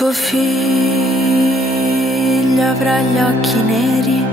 Tuo figlio avrà gli occhi neri,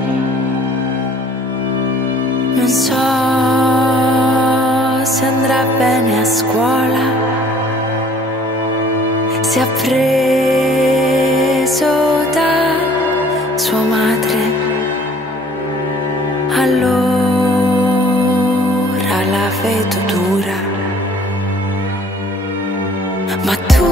non so se andrà bene a scuola, se ha preso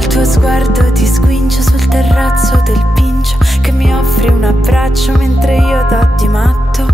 Il tuo sguardo ti squincio sul terrazzo del pincio Che mi offri un abbraccio mentre io do di matto.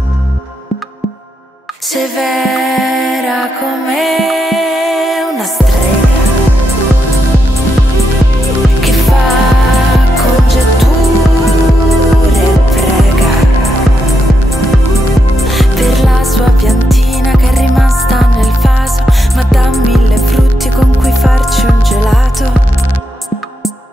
Severa come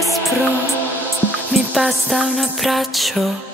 aspro, mi basta un abbraccio.